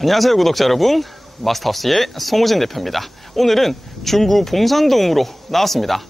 안녕하세요 구독자 여러분. 마스터하우스의 송호진 대표입니다. 오늘은 중구 봉산동으로 나왔습니다.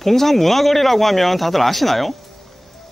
봉산 문화거리라고 하면 다들 아시나요?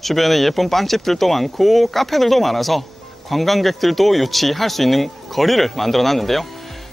주변에 예쁜 빵집들도 많고 카페들도 많아서 관광객들도 유치할 수 있는 거리를 만들어 놨는데요.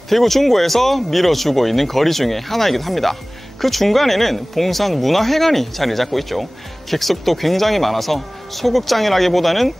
대구 중구에서 밀어주고 있는 거리 중에 하나이기도 합니다. 그 중간에는 봉산 문화회관이 자리를 잡고 있죠. 객석도 굉장히 많아서 소극장이라기보다는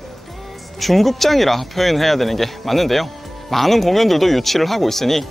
중극장이라 표현해야 되는 게 맞는데요 많은 공연들도 유치를 하고 있으니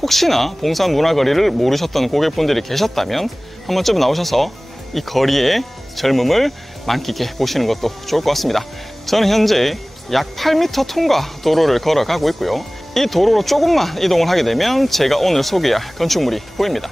혹시나 봉산 문화거리를 모르셨던 고객분들이 계셨다면 한 번쯤 나오셔서 이 거리의 젊음을 만끽해 보시는 것도 좋을 것 같습니다. 저는 현재 약 8m 통과 도로를 걸어가고 있고요. 이 도로로 조금만 이동을 하게 되면 제가 오늘 소개할 건축물이 보입니다.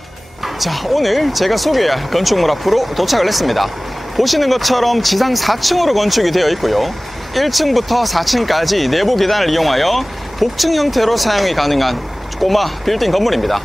자, 오늘 제가 소개할 건축물 앞으로 도착을 했습니다. 보시는 것처럼 지상 4층으로 건축이 되어 있고요. 1층부터 4층까지 내부 계단을 이용하여 복층 형태로 사용이 가능한 꼬마 빌딩 건물입니다.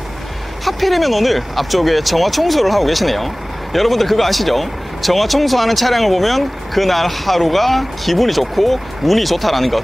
하필이면 오늘 앞쪽에 정화 청소를 하고 계시네요. 여러분들 그거 아시죠? 정화 청소하는 차량을 보면 그날 하루가 기분이 좋고 운이 좋다라는 것.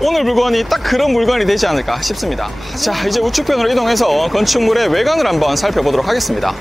오늘 물건이 딱 그런 물건이 되지 않을까 싶습니다. 자, 이제 우측편으로 이동해서 건축물의 외관을 한번 살펴보도록 하겠습니다.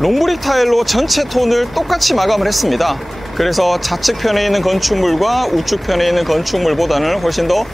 롱브릭 타일로 전체 톤을 똑같이 마감을 했습니다. 그래서 좌측편에 있는 건축물과 우측편에 있는 건축물보다는 훨씬 더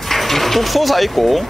뚝 솟아 있고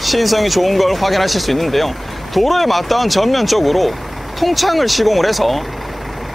시인성이 좋은 걸 확인하실 수 있는데요. 도로에 맞닿은 전면 쪽으로 통창을 시공을 해서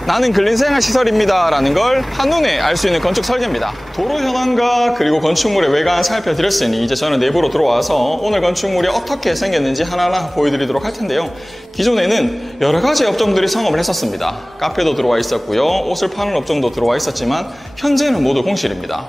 나는 근린생활 시설입니다 라는 걸 한눈에 알 수 있는 건축 설계입니다. 도로 현황과 그리고 건축물의 외관 살펴드렸으니 이제 저는 내부로 들어와서 오늘 건축물이 어떻게 생겼는지 하나하나 보여드리도록 할 텐데요. 기존에는 여러 가지 업종들이 성업을 했었습니다. 카페도 들어와 있었고요. 옷을 파는 업종도 들어와 있었지만 현재는 모두 공실입니다.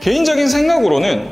개인적인 생각으로는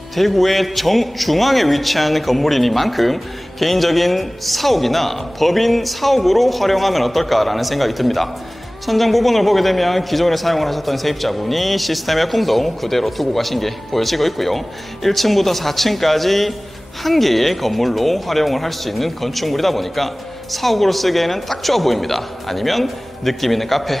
대구의 정, 중앙에 위치한 건물이니만큼 개인적인 사옥이나 법인 사옥으로 활용하면 어떨까라는 생각이 듭니다. 천장 부분을 보게 되면 기존에 사용을 하셨던 세입자분이 시스템 에어컨도 그대로 두고 가신 게 보여지고 있고요. 1층부터 4층까지 한 개의 건물로 활용을 할 수 있는 건축물이다 보니까 사옥으로 쓰기에는 딱 좋아 보입니다. 아니면 느낌 있는 카페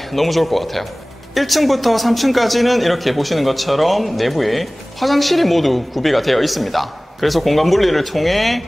너무 좋을 것 같아요. 1층부터 3층까지는 이렇게 보시는 것처럼 내부에 화장실이 모두 구비가 되어 있습니다. 그래서 공간 분리를 통해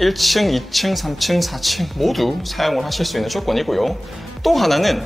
1층, 2층, 3층, 4층 모두 사용을 하실 수 있는 조건이고요. 또 하나는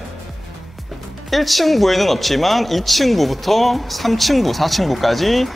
1층 부에는 없지만 2층 부부터 3층 부, 4층 부까지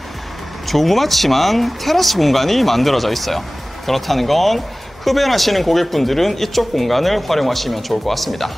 조그맣지만 테라스 공간이 만들어져 있어요. 그렇다는 건 흡연하시는 고객분들은 이쪽 공간을 활용하시면 좋을 것 같습니다.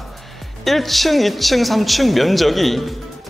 1층, 2층, 3층 면적이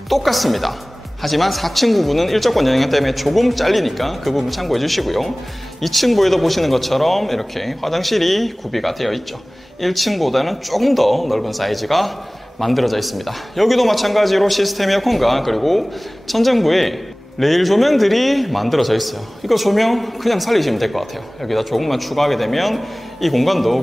똑같습니다. 하지만 4층 부분은 일조권 영향 때문에 조금 잘리니까 그 부분 참고해 주시고요. 2층 부에도 보시는 것처럼 이렇게 화장실이 구비가 되어 있죠. 1층보다는 조금 더 넓은 사이즈가 만들어져 있습니다. 여기도 마찬가지로 시스템 에어컨과 그리고 천정부에 레일 조명들이 만들어져 있어요. 이거 조명 그냥 살리시면 될 것 같아요. 여기다 조금만 추가하게 되면 이 공간도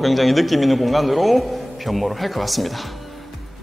굉장히 느낌 있는 공간으로 변모를 할 것 같습니다.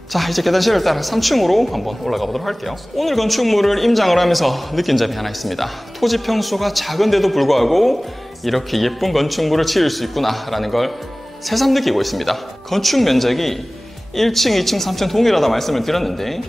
자 이제 계단실을 따라 3층으로 한번 올라가 보도록 할게요 오늘 건축물을 임장을 하면서 느낀 점이 하나 있습니다 토지 평수가 작은데도 불구하고 이렇게 예쁜 건축물을 지을 수 있구나 라는 걸 새삼 느끼고 있습니다 건축 면적이 1층, 2층, 3층 동일하다 말씀을 드렸는데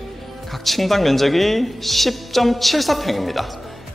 각 층당 면적이 10.74평입니다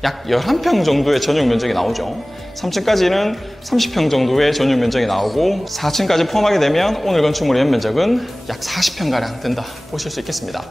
약 11평 정도의 전용 면적이 나오죠 3층까지는 30평 정도의 전용 면적이 나오고 4층까지 포함하게 되면 오늘 건축물의 연면적은 약 40평가량 된다 보실 수 있겠습니다.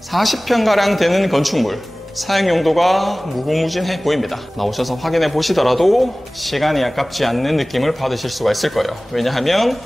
40평가량 되는 건축물 사용 용도가 무궁무진해 보입니다. 나오셔서 확인해 보시더라도 시간이 아깝지 않는 느낌을 받으실 수가 있을 거예요. 왜냐하면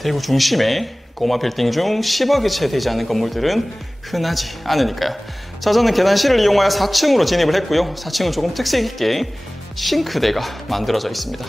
대구 중심에 고마 빌딩 중 10억이 채 되지 않는 건물들은 흔하지 않으니까요. 자, 저는 계단실을 이용하여 4층으로 진입을 했고요. 4층은 조금 특색 있게 싱크대가 만들어져 있습니다.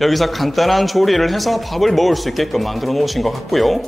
여기서 간단한 조리를 해서 밥을 먹을 수 있게끔 만들어 놓으신 것 같고요.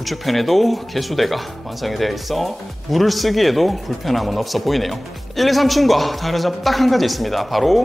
우측편에도 개수대가 완성이 되어 있어 물을 쓰기에도 불편함은 없어 보이네요. 1, 2, 3층과 다른 점 딱 한 가지 있습니다. 바로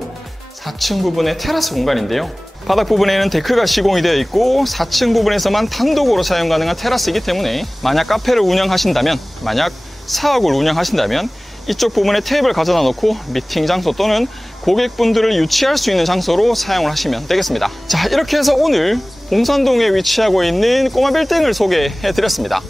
4층 부분의 테라스 공간인데요. 바닥 부분에는 데크가 시공이 되어 있고 4층 부분에서만 단독으로 사용 가능한 테라스이기 때문에 만약 카페를 운영하신다면 만약 사옥을 운영하신다면 이쪽 부분에 테이블 가져다 놓고 미팅 장소 또는 고객분들을 유치할 수 있는 장소로 사용을 하시면 되겠습니다. 자, 이렇게 해서 오늘 봉산동에 위치하고 있는 꼬마 빌딩을 소개해 드렸습니다.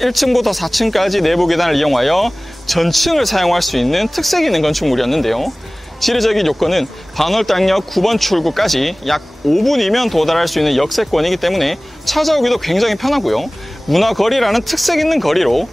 1층부터 4층까지 내부 계단을 이용하여 전층을 사용할 수 있는 특색 있는 건축물이었는데요. 지리적인 요건은 반월당역 9번 출구까지 약 5분이면 도달할 수 있는 역세권이기 때문에 찾아오기도 굉장히 편하고요. 문화거리라는 특색 있는 거리로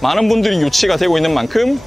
많은 분들이 유치가 되고 있는 만큼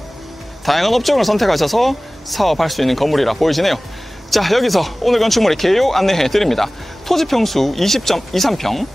다양한 업종을 선택하셔서 사업할 수 있는 건물이라 보이시네요. 자, 여기서 오늘 건축물의 개요 안내해 드립니다. 토지 평수 20.23평,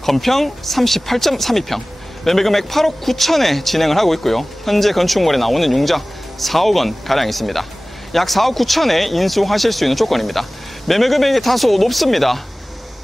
건평 38.32평, 매매 금액 8억 9천에 진행을 하고 있고요. 현재 건축물에 나오는 융자 4억 원 가량 있습니다. 약 4억 9천에 인수하실 수 있는 조건입니다. 매매 금액이 다소 높습니다.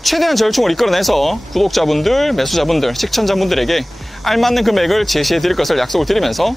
최대한 절충을 이끌어내서 구독자분들, 매수자분들, 시청자분들에게 알맞는 금액을 제시해 드릴 것을 약속을 드리면서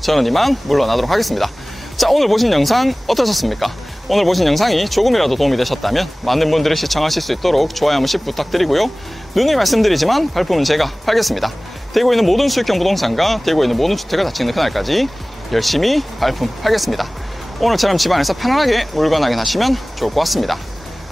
저는 이만 물러나도록 하겠습니다. 자, 오늘 보신 영상 어떠셨습니까? 오늘 보신 영상이 조금이라도 도움이 되셨다면 많은 분들이 시청하실 수 있도록 좋아요 한 번씩 부탁드리고요. 누누이 말씀드리지만 발품은 제가 팔겠습니다. 대구에 있는 모든 수익형 부동산과 대구에 있는 모든 주택을 다 찍는 그날까지 열심히 발품 팔겠습니다. 오늘처럼 집안에서 편안하게 물건 확인하시면 좋을 것 같습니다.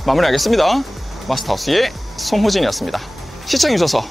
마무리하겠습니다. 마스터하우스의 송호진이었습니다. 시청해주셔서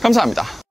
감사합니다.